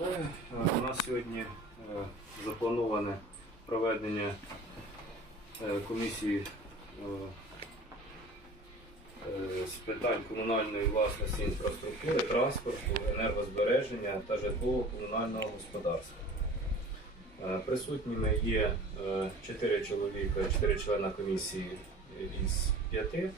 Е, У нас сьогодні е, заплановане проведення е, комісії з питань комунальної власності інфраструктури, транспорту, енергозбереження та житлово-комунального господарства. Присутніми є е, чотири чоловіка, чотири члена комісії із п'яти,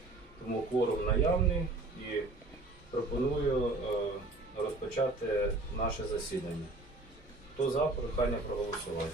тому кворум наявний і пропоную розпочати наше засідання. Хто за, прохання проголосувати.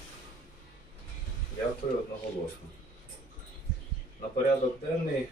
Дякую одноголосно. На порядок денний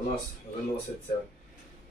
у нас виноситься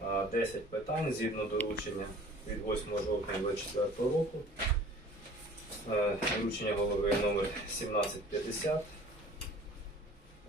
а, 10 питань згідно доручення від 8 жовтня 2024 року. Доручення голови номер 1750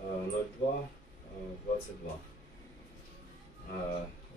е, 02 е, 22.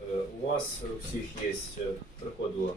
Е, У вас у всіх є, е, приходило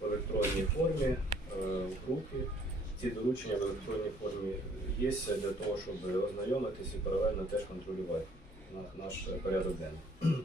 в електронній формі е, в групі. Ці доручення в електронній формі є для того, щоб ознайомитись і паралельно теж контролювати наш порядок денний.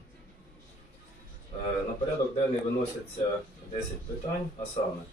На порядок денний виносяться 10 питань, а саме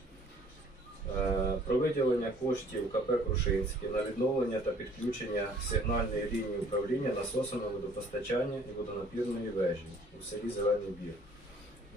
про виділення коштів КП Крушинське на відновлення та підключення сигнальної лінії управління насосами водопостачання і водонапірної вежі у селі Зелений Бір.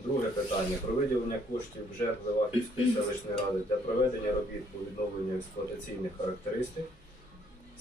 Друге питання про виділення коштів ЖЕК Леваківської селищної ради для проведення робіт по відновленню експлуатаційних характеристик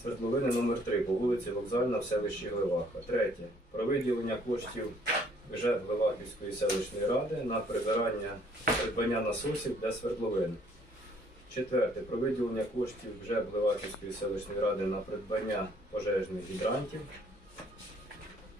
свердловини номер 3 по вулиці Вокзальна в селищі Глеваха. Третє. Про виділення коштів ЖЕК Леваківської селищної ради на прибирання придбання насосів для свердловин. Четверте. Про виділення коштів ЖЕК Леваківської селищної ради на придбання пожежних гідрантів.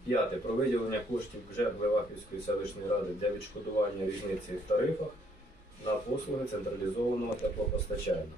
П'яте. Про виділення коштів ЖЕК Леваківської селищної ради для відшкодування різниці в тарифах на послуги централізованого теплопостачання.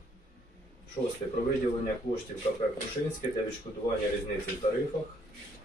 Шосте. Про виділення коштів КП Крушинське для відшкодування різниці в тарифах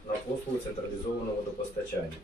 на послуги централізованого водопостачання.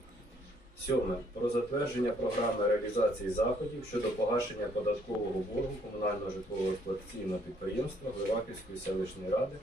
Сьоме. Про затвердження програми реалізації заходів щодо погашення податкового боргу комунального житлового експлуатаційного підприємства Глеваківської селищної ради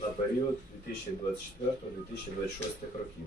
на період 2024-2026 років.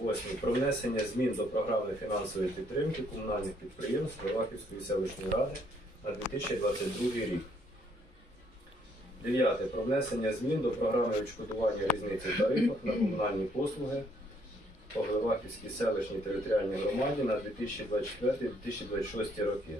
Восьме. Про внесення змін до програми фінансової підтримки комунальних підприємств Глеваківської селищної ради на 2022 рік. Дев'яте. Про внесення змін до програми відшкодування різниці в тарифах на комунальні послуги по Глеваківській селищній територіальній громаді на 2024-2026 роки.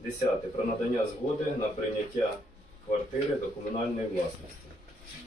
Десяте. Про надання згоди на прийняття квартири до комунальної власності.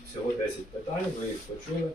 Всього 10 питань, ви їх почули.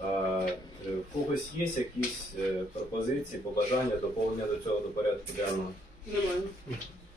А, е, когось є якісь е, пропозиції, побажання, доповнення до цього до порядку денного? Немає.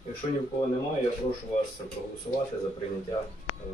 Якщо ні в кого немає, я прошу вас проголосувати за прийняття е,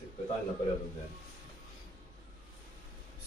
цих питань на порядок денний.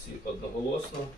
Всі одноголосно.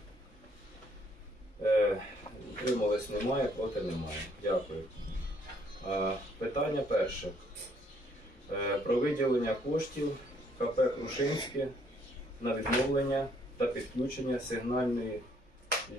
Е, Утримались немає, проти немає. Дякую. Е, Питання перше. Е, Про виділення коштів КП Крушинське на відновлення та підключення сигнальної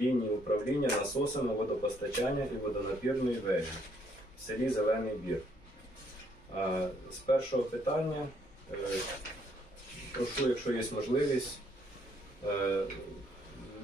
лінії управління насосами водопостачання і водонапірної вежі в селі Зелений Бір. З першого питання е, прошу, якщо є можливість, е,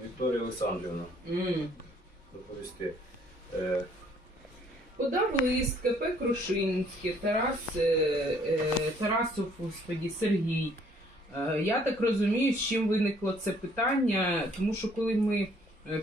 Вікторія Олександрівна М. доповісти. Е, Подав лист КП Крушинське, Тарас, е, е, Тарасов, господі, Сергій. Е, Я так розумію, з чим виникло це питання, тому що коли ми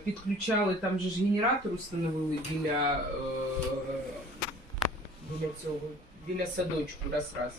підключали, там же ж генератор установили біля, е, біля цього, біля садочку, раз-раз.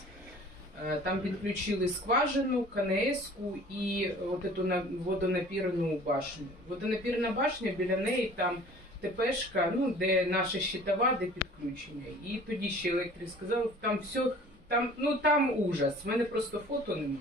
Е, Там підключили скважину, КНС-ку і от эту на- водонапірну башню. Водонапірна башня, біля неї там ТПшка, ну, де наша щитова, де підключення. І тоді ще електрик сказав, там все, там, ну там ужас. В мене просто фото нема.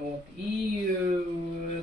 От. І е,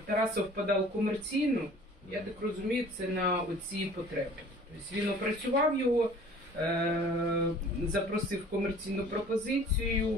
Тарасов подав комерційну, я так розумію, це на оці потреби. Тобто він опрацював його, е, запросив комерційну пропозицію.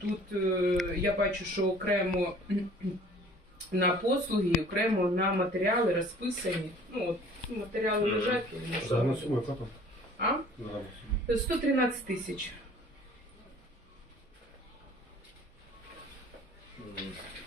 Тут е, я бачу, що окремо на послуги, окремо на матеріали розписані. Ну, от, матеріали лежать. Загальна сума яка там? А? Загальна сума. 113 тисяч.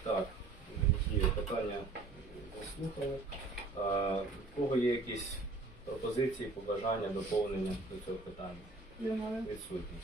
так, є питання заслухали. А, В кого є якісь пропозиції, побажання, доповнення до цього питання? Немає. Відсутні.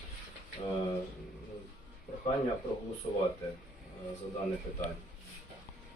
Прохання проголосувати е, за дане питання.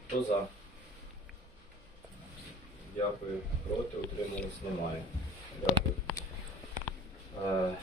Хто за? Дякую. Проти утримались немає. Дякую. Е,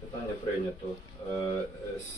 Питання прийнято. Е,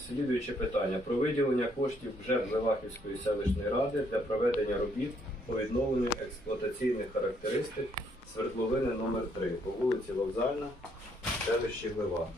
Слідуюче питання про виділення коштів вже Левахівської селищної ради для проведення робіт по відновленню експлуатаційних характеристик свердловини номер 3 по вулиці Вокзальна, селищі Глеваха.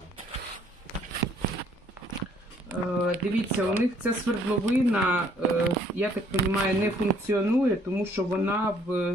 Е, Дивіться, у них ця свердловина, е, я так розумію, не функціонує, тому що вона в,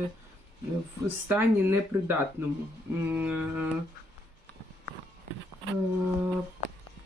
в стані непридатному. Е,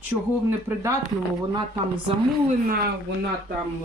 Чого в непридатному? Вона там замулена, вона там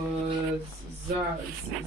за,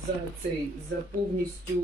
за, цей, за повністю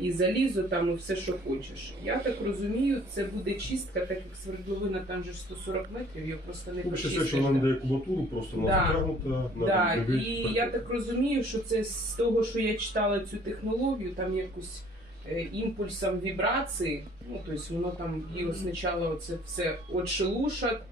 і залізо, там і все, що хочеш. Я так розумію, це буде чистка, так як свердловина там же ж 140 метрів, її просто не Ну, ще все, що нам дає кубатуру, просто вона Да. затягнута, Да, і я так розумію, що це з того, що я читала цю технологію, там якось е, імпульсом вібрації, ну тобто воно там його спочатку це все отшелушать,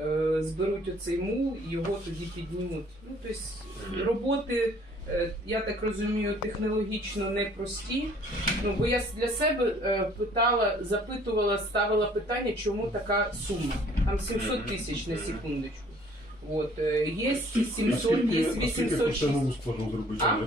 е, зберуть оцей мул і його тоді піднімуть. Ну тобто роботи. Е, Я так розумію, технологічно непрості. Ну, бо я для себе е, питала, запитувала, ставила питання, чому така сума. Там 700 тисяч на секундочку. От, е, є 700, є А скільки 806. нову зробити? А?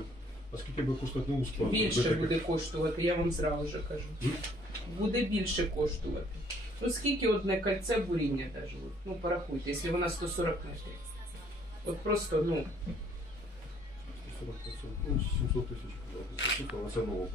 Скільки буде коштувати нову скважину? Більше буде коштувати, я вам зразу вже кажу. Буде більше коштувати. Ну скільки одне кольце буріння даже? Ну порахуйте, якщо вона 140 метрів. От просто, 140 500, ну, 700 тисяч. Скільки вона все нового буде?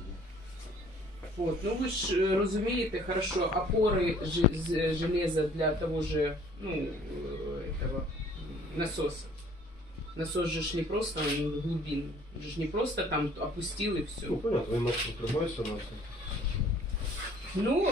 от, ну ви ж е, розумієте, хорошо, опори ж- з железа для того же, ну, е, этого насоса. Насос же ж не просто он глубинный. Же ж не просто там опустил и все. Ну, понятно, він нас тримається на це. Ну,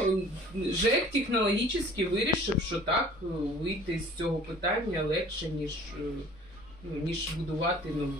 ЖЕК технологічно вирішив, що так е, вийти з цього питання легше, ніж, ну, ніж будувати нову.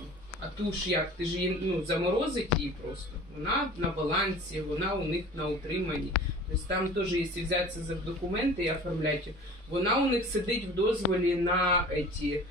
А ту ж як, ти ж її ну, заморозить її просто. Вона на балансі, вона у них на утриманні. Тобто там теж, якщо взятися за документи і оформляти, вона у них сидить в дозволі на еті,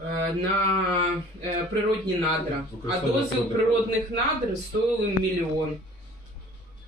е, на е, природні надра. А дозвіл природних надр стоїв мільйон.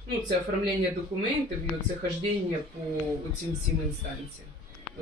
Ну, це оформлення документів і оце хождення по цим всім інстанціям.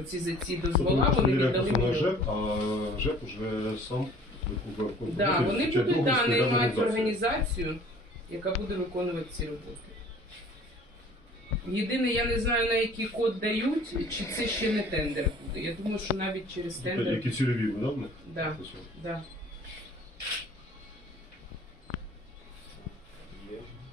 Оці за ці дозвола Тобто вони віддали мільйон. ЖЕК, а ЖЕК уже сам. Да, вони будуть да, наймають організацію, яка буде виконувати ці роботи. Єдине, я не знаю, на який код дають, чи це ще не тендер буде. Я думаю, що навіть через тендер. Які цільові, да? в них? Да, да.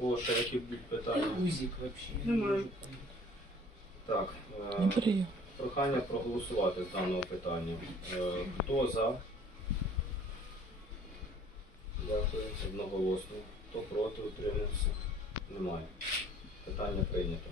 О, ще які будуть питання? Гузик вообще. Немає. Так, е, прохання проголосувати з даного питання. Е, Хто за? Дякую, одноголосно. Хто проти, утримався? Немає. Питання прийнято.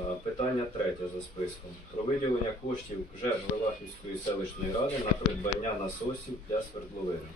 Е, Питання третє за списком. Про виділення коштів вже Левахівської селищної ради на придбання насосів для свердловини.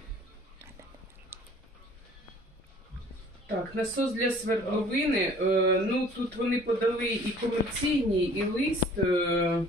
Так, насос для свердловини. Е, ну тут вони подали і комерційні, і лист. Е,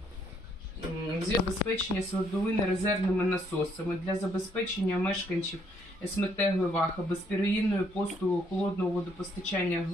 з забезпечення свердловини резервними насосами для забезпечення мешканців СМТ Глеваха безперебійною послугою холодного водопостачання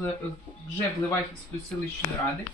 ГЖЕБ селищної ради.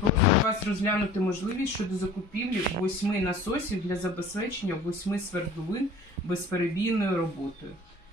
Просимо вас розглянути можливість щодо закупівлі восьми насосів для забезпечення восьми свердловин безперебійною роботою.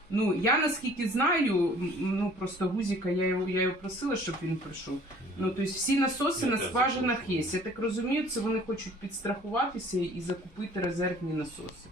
Ну, я наскільки знаю, ну просто Гузіка, я його, я його просила, щоб він прийшов. Ну, тобто всі насоси на скважинах є. Я так розумію, це вони хочуть підстрахуватися і закупити резервні насоси.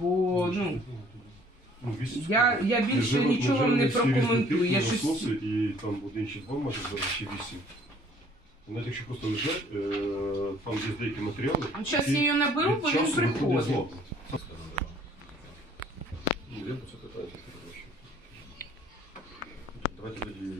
Бо ну, я, я більше нічого вам не прокоментую. Я щось... насоси, і там один чи два може зараз ще вісім. Навіть якщо просто лежать, е, там є деякі матеріали. Ну, зараз я які її наберу, від бо він часу виходять з приходить. ладу. Ну, я б це питання передбачив. Давайте тоді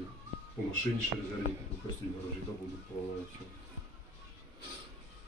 по машині ще резервні, просто і гаражі, да, будуть плавати.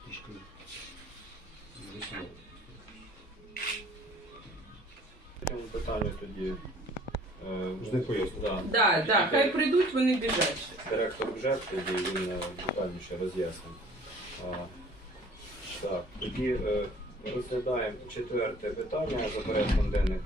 Трошки засилати. Цьому питанню тоді. е, не. Да. Да, да, хай прийдуть, вони біжать. Директор ЖЕК тоді він е, детальніше роз'яснив. А, Тоді е, розглядаємо четверте питання за порядком денним.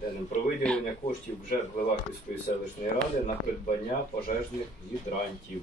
денним про виділення коштів вже Леваківської селищної ради на придбання пожежних гідрантів.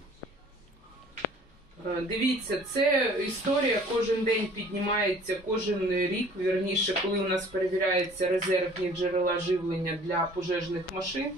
Е, Дивіться, це історія кожен день піднімається, кожен рік, вірніше, коли у нас перевіряються резервні джерела живлення для пожежних машин.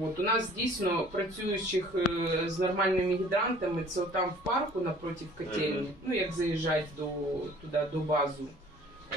От у нас дійсно працюючих е, з нормальними гідрантами, це там в парку напроти котельні, ну як заїжджати до туди до базу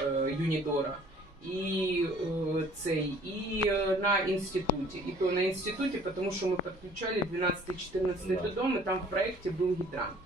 е, Юнідора. І е, цей, і на інституті. І то на інституті, тому що ми підключали 12-14 Да. додому, там в проєкті був гідрант.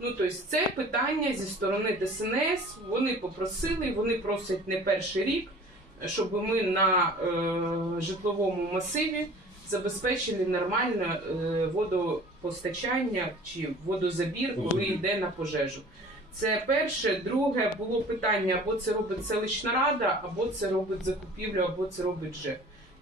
Ну, тобто, це питання зі сторони ДСНС. Вони попросили, вони просять не перший рік, щоб ми на е, житловому масиві забезпечили нормальне е, водопостачання чи водозабір, коли йде на пожежу. Це перше. Друге було питання: або це робить селищна рада, або це робить закупівлю, або це робить ЖЕК.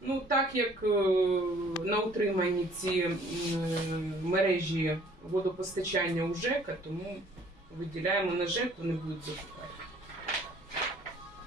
Ну, так як е, на утриманні ці мережі водопостачання у ЖЕКа, тому виділяємо на ЖЕК, вони будуть закупати.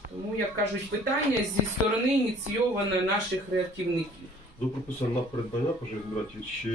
Тому, як кажуть, питання зі сторони ініційоване наших реактивників. До прописано на придбання пожежних чи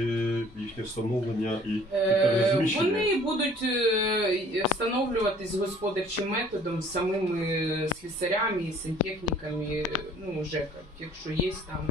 їхнє встановлення і Е, розміщення. Вони будуть е, встановлюватись господарчим методом самими слісарями і сантехніками е, ну, ЖЕКа, якщо є там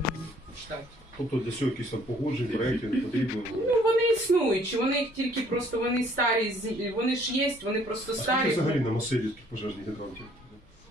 в штаті. Тобто для цього якісь там погоджень, проєктів не потрібно. Ну вони існуючі, вони їх тільки просто вони старі, з- вони ж є, вони просто А скільки старі. взагалі на масиві пожежних гідрантів?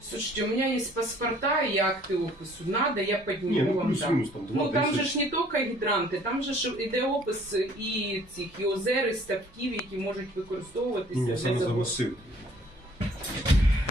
Слушайте, у меня есть паспорта и акты опису. Надо, я Ні, подниму ну вам дам. плюс-мінус там Ну там же ж не тільки гідранти, там же ж іде опис і цих і озер, і ставків, які можуть використовуватися Ні, для я саме за забору. масив.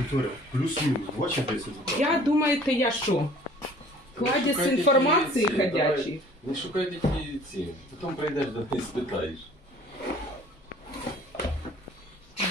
Вікторія, плюс-мінус 2 чи 10 Я думаєте, я що? Кладезь Шукайте інформації давай. ходячий. Не шукай такі ці. Потім прийдеш до них і спитаєш.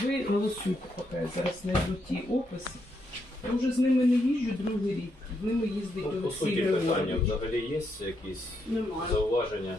Ви голосуйте, поки я зараз знайду ті описи. Я вже з ними не їжджу другий рік. З ними їздить Ну, по Олексій суті, питання Григорович. взагалі є якісь Немає. зауваження?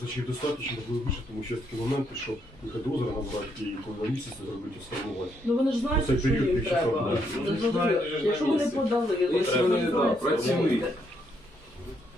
Значить, достатньо було вище, тому що є такі моменти, що вихід озера набрати і коли на місяці це зробити сформувати. Ну вони ж знають, Оцей що період їм треба. да. Це Ну, Якщо вони подали, Якщо вони, да, працюють.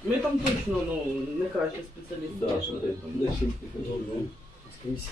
Ми там точно ну, не кращі спеціалісти. Да, ніж що вони ти там. Скрізь.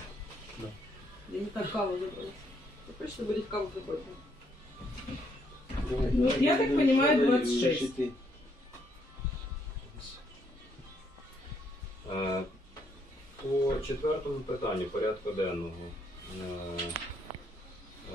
Я не так каву забрала. Хочете, беріть каву приходьте. Ну, я так понимаю, 26. Е, По четвертому питанню порядку денного. е,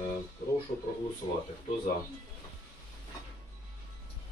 е, Прошу проголосувати. Хто за?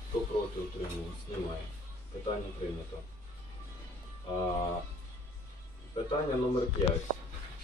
Хто проти утримувався? Немає. Питання прийнято. Питання номер 5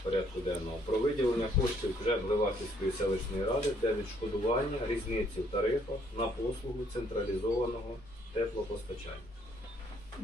порядку денного. Про виділення коштів вже Леваківської селищної ради для відшкодування різниці в тарифах на послугу централізованого теплопостачання.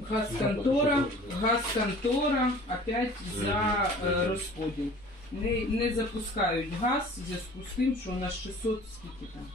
Газконтора, газконтора опять за е, розподіл. Не, не запускають газ в зв'язку з тим, що у нас 600, скільки там?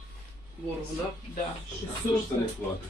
Ворогу, да? Да, Хто ж 600. не платиш?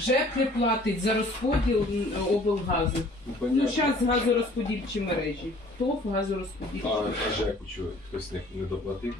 ЖЕК не платить за розподіл облгазу. Ну, Ну, зараз газорозподільчі мережі. ТОВ газорозподільчі. А, а ЖЕКу чого? Хтось не, не доплатив?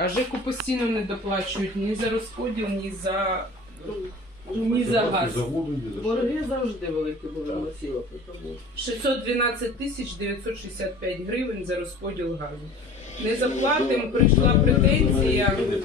А ЖЕКу постійно не доплачують ні за розподіл, ні за Ну, ні за газ. за що. Борги завжди великі були на сіла, 612 тисяч 965 гривень за розподіл газу. Не заплатимо, прийшла претензія. Не.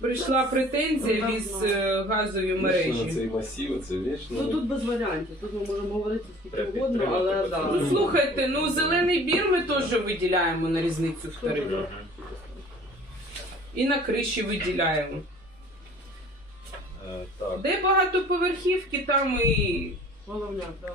Прийшла претензія від е, газової Вічно мережі. Цей масів, це вічно. Ну тут без варіантів. Тут ми можемо говорити скільки Треба угодно, але да. Ну, слухайте, ну зелений бір ми теж виділяємо на різницю в тарифі. І на криші виділяємо. Е, Так. Де багатоповерхівки, там і Головне, да.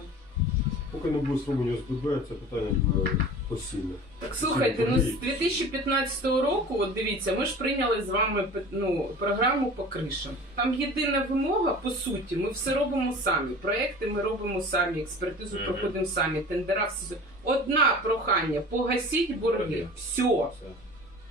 Поки не буде зроблені ОСББ, це питання буде постійне. Так слухайте, ну з 2015 року, от дивіться, ми ж прийняли з вами ну, програму по кришам. Там єдина вимога, по суті, ми все робимо самі. Проекти ми робимо самі, експертизу Мгм. проходимо самі, тендера все. Одна прохання погасіть борги. Все. Все.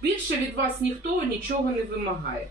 Більше від вас ніхто нічого не вимагає.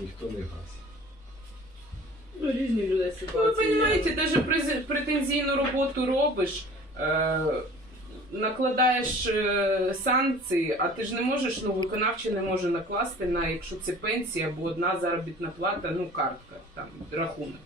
Ніхто не газ. Ну, різні в людей Ну, ситуації. ви розумієте, навіть претензійну роботу робиш. Е, накладаєш е, санкції, а ти ж не можеш, ну виконавчий не може накласти на якщо це пенсія або одна заробітна плата, ну картка, там рахунок.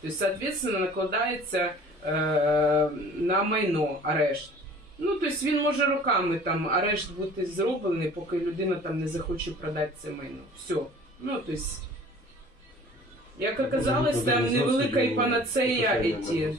Тобто, соответственно, накладається е, на майно арешт. Ну, тобто він може роками там арешт бути зроблений, поки людина там не захоче продати це майно. Все. Ну, тобто, як оказалось, там невелика і панацея і ті.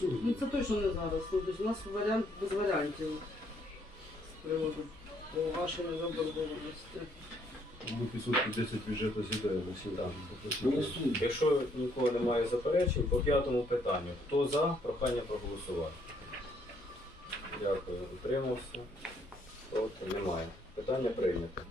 Ну це точно не зараз. Ну, тобто у нас варіант без варіантів з приводу погашення заборгованості. Ми 510 бюджету з'їдаємо Так. Якщо нікого немає заперечень, по п'ятому питанню. Хто за? Прохання проголосувати. Дякую. Утримався. Проти немає. Питання прийнято.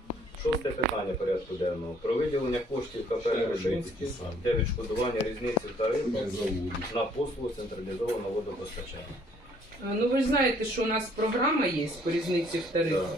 Шосте питання порядку денного. Про виділення коштів КП Решинський для відшкодування різниці в тарифах на послугу централізованого водопостачання. Е, Ну, ви ж знаєте, що у нас програма є по різниці в тарифах.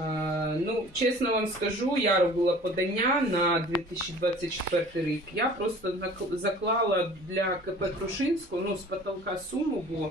Е, Ну, чесно вам скажу, я робила подання на 2024 рік. Я просто заклала для КП Крушинського ну, з потолка суму, бо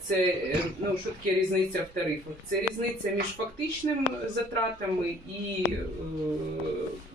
це е, ну, що таке різниця в тарифах? Це різниця між фактичними затратами і е,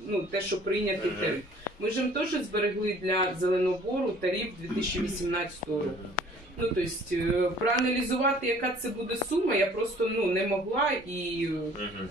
ну, те, що прийнятий тариф. Ми ж теж зберегли для зеленобору тариф 2018 року. Ну, тобто, проаналізувати, яка це буде сума, я просто ну, не могла і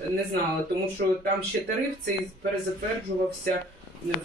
е, не знала, тому що там ще тариф цей перезатверджувався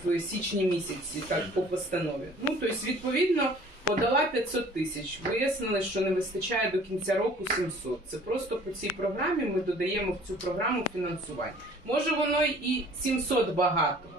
в січні місяці, так по постанові. Ну, тобто, відповідно, подала 500 тисяч. Вияснили, що не вистачає до кінця року 700. Це просто по цій програмі ми додаємо в цю програму фінансування. Може, воно і 700 багато.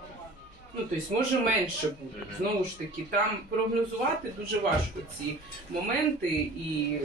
Ну, тобто, може менше буде. Знову ж таки, там прогнозувати дуже важко ці моменти і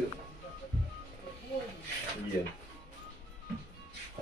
Є.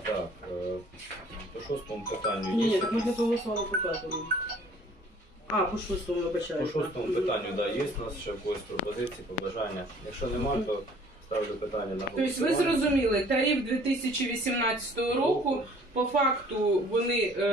Так, е, по шостому питанню Ні, ні, так ми не проголосували по п'ятому. А, по шостому По вибачаю. шостому питанню, да, є у нас ще в когось пропозиції, побажання. Якщо немає, то ставлю питання на Тобто ви зрозуміли, тариф 2018 року, по факту вони е,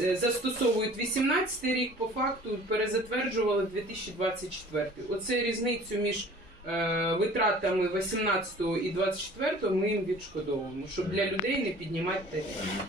е, застосовують 18 рік, по факту перезатверджували 2024. Оце різницю між е, витратами 18 і 24 ми їм відшкодовуємо, щоб для людей не піднімати тариф.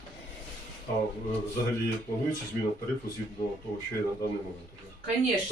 А е, взагалі планується зміна тарифу згідно того, що є на даний момент?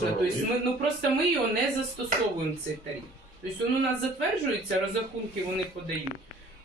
Ага. то есть ми, ну просто ми його не застосовуємо цей тариф. Тобто він у нас затверджується, розрахунки вони подають.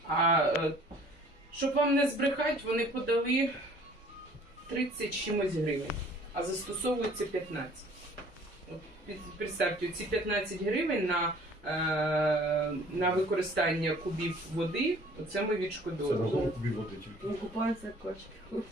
А е, щоб вам не збрехати, вони подали 30 чимось гривень, а застосовується 15. От, під- представте, ці 15 гривень на, е, на використання кубів води, оце ми Це на відшкодовуємо. кубі води Ну, тільки. купаються як Ну,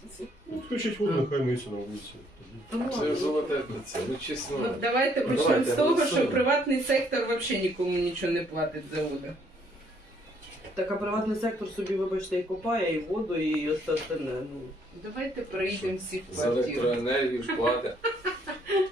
Включіть воду, нехай миється на вулиці. Ну Це золоте це. Ну Ну, чесно. давайте почнемо Давайте з того, що голосуємо. приватний сектор взагалі нікому нічого не платить за воду. Так, а приватний сектор собі, вибачте, і копає, і воду, і все остальне. Ну, Давайте перейдемо всі в За квартиру. електроенергію ж платить.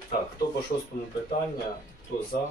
Так, хто по шостому питанню, хто за?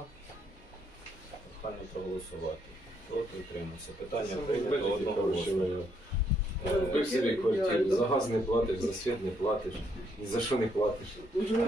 Прохання проголосувати. Проти утримався. Питання прийнято одного голосу. Купив собі квартиру, за газ не платиш, за світ не платиш, ні за що не платиш.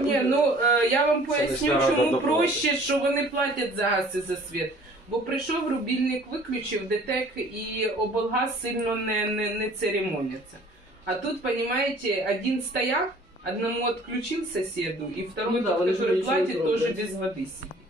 Ні, ну е, я вам поясню, чому проще, що вони платять за газ і за світ. Бо прийшов рубільник, виключив ДТЕК і облгаз сильно не, не, не церемоняться. А тут, понимаете, один стояк, одному отключил соседу, и второй, Ну да, вони ж который нічого не платит, тоже роблять. без сидит.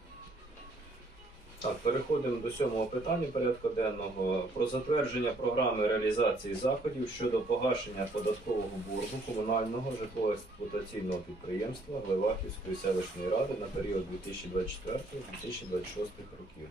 Так, переходимо до сьомого питання порядку денного про затвердження програми реалізації заходів щодо погашення податкового боргу комунального житлово-експлуатаційного підприємства Леваківської селищної ради на період 2024-2026 років.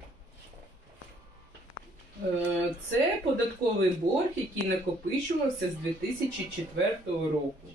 Е, Це податковий борг, який накопичувався з 2004 року.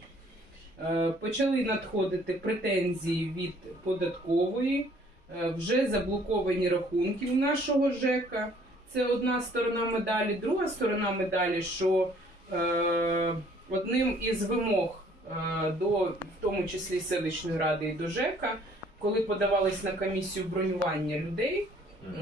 Е, Почали надходити претензії від податкової, вже заблоковані рахунки у нашого ЖЕКа. Це одна сторона медалі. Друга сторона медалі, що е, одним із вимог е, до, в тому числі селищної ради і до ЖЕКа, коли подавались на комісію бронювання людей,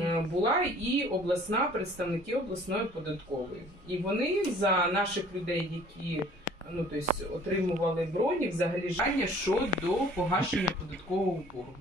Е, була і обласна представники обласної податкової. І вони за наших людей, які ну тобто, отримували броні, взагалі жання щодо погашення податкового боргу.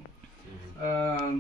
Е,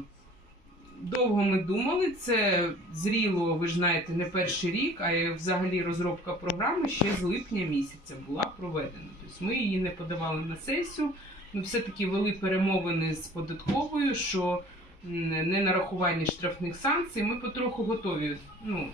довго ми думали. Це зріло, ви ж знаєте, не перший рік, а взагалі розробка програми ще з липня місяця була проведена. Тобто ми її не подавали на сесію. Ми все-таки вели перемовини з податковою, що не нарахування штрафних санкцій. Ми потроху готові ну,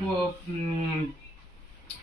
по,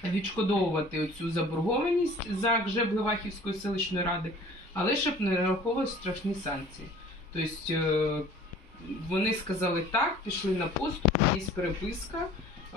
відшкодовувати оцю заборгованість за ГЖЕБ Левахівської селищної ради, але щоб не нараховувати страшні санкції. Тобто е, вони сказали так, пішли на поступ, є переписка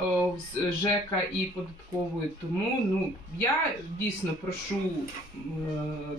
е, з ЖЕКа і податкової. Тому ну, я дійсно прошу е,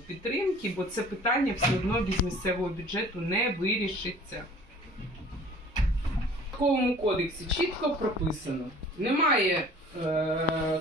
підтримки, бо це питання все одно без місцевого бюджету не вирішиться. В податковому кодексі чітко прописано: немає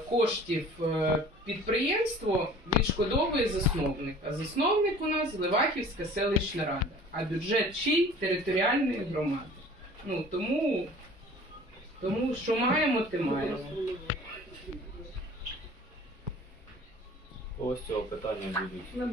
коштів е, підприємство відшкодовує засновник. А засновник у нас Левахівська селищна рада, а бюджет чий територіальної громади. Ну тому, тому що маємо, те маємо. Ось цього питання будуть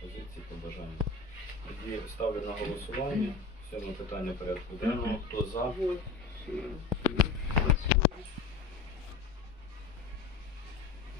пропозиції, побажання. Тоді ставлю на голосування. Сьоме питання порядку денного. Хто за?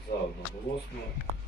Вот. За одноголосно,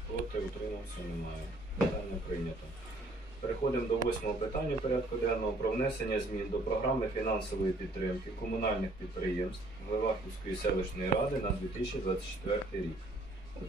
проти утримався немає. Питання прийнято. Переходимо до восьмого питання порядку денного про внесення змін до програми фінансової підтримки комунальних підприємств Левахівської селищної ради на 2024 рік.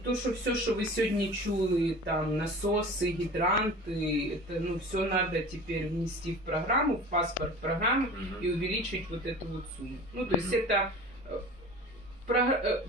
То, що все, що ви сьогодні чули, там насоси, гідранти, це, ну все треба тепер внести в програму, в паспорт программы и увеличить вот эту вот сумму. Ну, то есть Мгм. это е, про- е,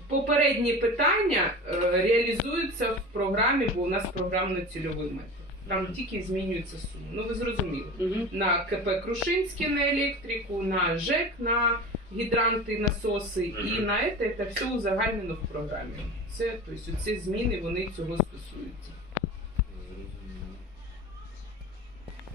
попередні питання е, реалізуються в програмі, бо у нас програмно-цільовий метод. Там тільки змінюється сума. Ну ви зрозуміли. Мгм. На КП Крушинське на електрику, на ЖЕК на гідранти, насоси і на це, це все узагальнено в програмі. Це, тобто, ці зміни вони цього стосуються.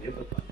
Є питання?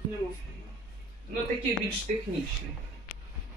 Ну таке більш технічне.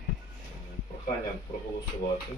Е, Прохання проголосувати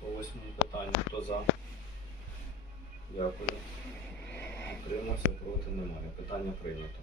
по восьмому питанню. Хто за? Дякую. Утримався, проти немає. Питання прийнято.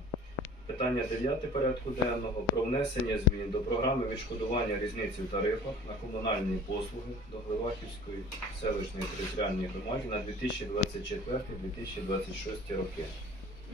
Питання 9 порядку денного про внесення змін до програми відшкодування різниці в тарифах на комунальні послуги до Гливахівської селищної територіальної громади на 2024-2026 роки.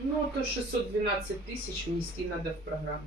Ну, то 612 тисяч внести треба в програму.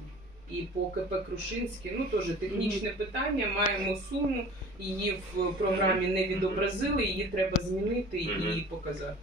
І по КП Крушинське, ну теж технічне питання, маємо суму, її в програмі не відобразили, її треба змінити і показати.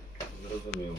Зрозуміло.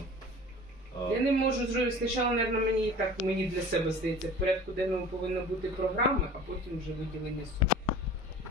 Я не можу зробити спочатку, мабуть, мені так мені для себе здається, в порядку денному повинна бути програма, а потім вже виділення суми.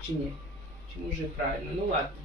Чи ні? Чи може і правильно? Ну ладно.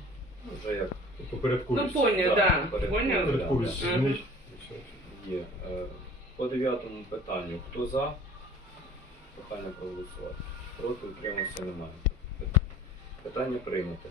ну, вже як Тобто. Ну поняв, Так, да. порядку. Поняв? Е, По дев'ятому питанню. Хто за? Прохання проголосувати. Проти утримався немає. Питання прийнято.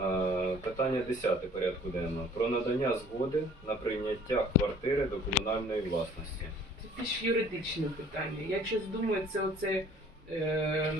Е, Питання 10 порядку денного. Про надання згоди на прийняття квартири до комунальної власності. Це більш юридичне питання. Я щось думаю, це оце е,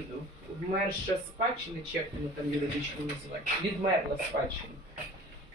вмерша спадщина, чи як воно там юридично називається? Відмерла спадщина.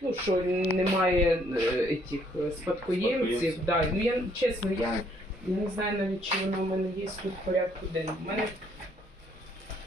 Ну, що немає е, етих е, спадкоємців. Спадкоємців. Да. Ну, я, чесно, я, я не знаю навіть, чи воно в мене є тут в порядку денному. У мене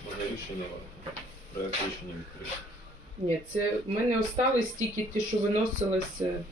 Можна рішення проект рішення відкрити. Ні, це в мене остались тільки ті, що виносилося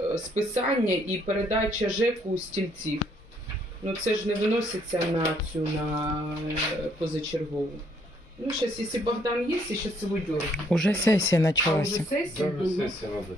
е, списання і передача ЖЕКу стільців. Ну це ж не виноситься на цю на е, позачергову. Ну, зараз, якщо Богдан є, я зараз його дергну. Уже сессия А вже началась. сесія? Там сесія надо.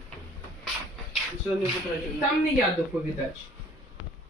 Там не я доповідач.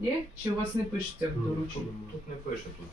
Ні? Чи у вас не пишеться в дорученні? Тут не пише тут.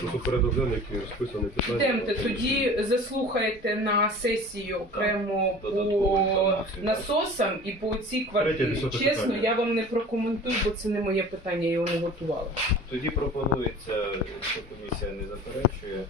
Просто порядок денний, розписаний питання. Йдемте, тоді заслухайте на сесію окремо по насосам і по цій Третє, квартирі. десяте Чесно, питання. я вам не прокоментую, бо це не моє питання, я його не готувала. Тоді пропонується, якщо комісія не заперечує,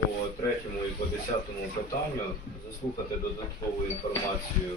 по третьому і по десятому питанню заслухати додаткову інформацію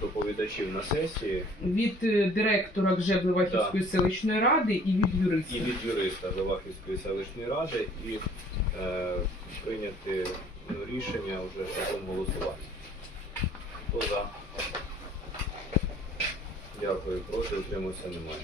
доповідачів на сесії Від е, директора Гжеблевахівської селищної ради і від і юриста. від юриста Левахівської селищної ради і е, прийняти ну, рішення вже шляхом голосування. Хто за? Дякую. Проти утримався немає.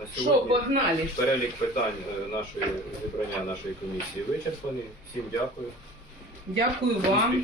На Що, сьогодні погнали? перелік питань е, нашої зібрання нашої комісії вичерпаний. Всім дякую. Дякую вам.